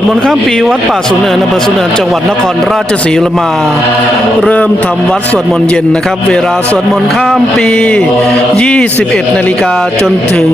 วดมนต์ข้ามปีวัดป่าสุนเนินอำเภอสุนเนินจังหวัดนครราชสีมา เริ่มทำวัดสวดมนต์เย็นนะครับ เวลาสวดมนต์ข้ามปี 21 นาฬิกาจนถึง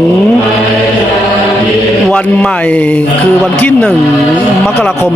วันใหม่คือวันที่ 1 มกราคม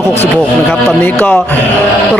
2566 นะครับ ตอนนี้ก็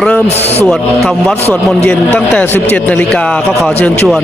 เริ่มสวดทำวัดสวดมนต์เย็นตั้งแต่ 17 นาฬิกาก็ขอเชิญชวน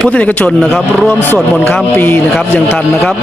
พุทธนิกชนนะครับ ร่วมสวดมนต์ข้ามปีนะครับยังทันนะครับ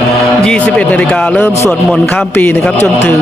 21 นาฬิกาเริ่มสวดมนต์ข้ามปีนะครับจนถึง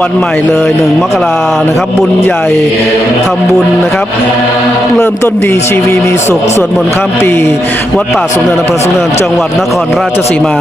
วันใหม่เลย1มกรานะครับ บุญใหญ่ทำบุญนะครับ เริ่มต้นดีชีวีมีสุขสวดมนต์ข้ามปี วัดป่าสมเด็จอำเภอสมเด็จจังหวัดนครราชสีมา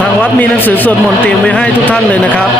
ทางวัดมีหนังสือสวดมนต์เตรียมไว้ให้ทุกท่านเลยนะครับ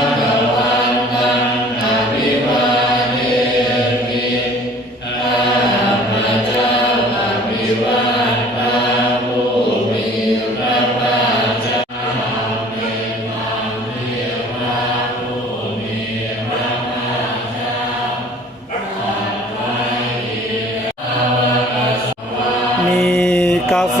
กาแฟ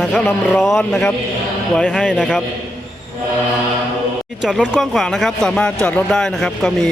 นะครับน้ำร้อนนะครับ ไว้ให้นะครับที่จอดรถกว้างขวางนะครับ สามารถจอดรถได้นะครับ ก็มี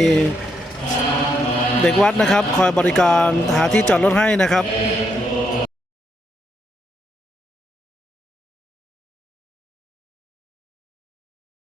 เด็กวัดนะครับ คอยบริการหาที่จอดรถให้นะครับ